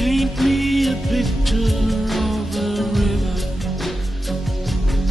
Paint me a picture of a river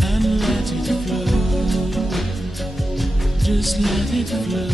and let it flow. Just let it flow.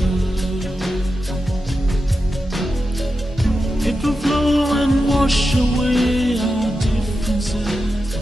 It will flow and wash away our differences,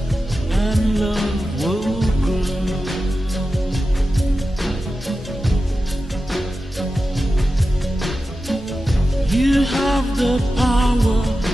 and love will grow. You have the power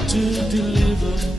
to deliver,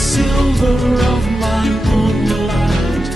silver of my own light,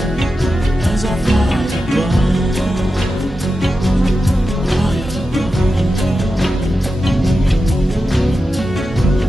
as I fly above.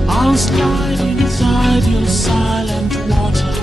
I'll slide inside your silent water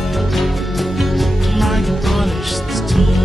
like polished steel.